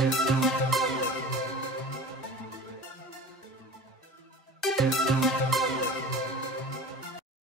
Música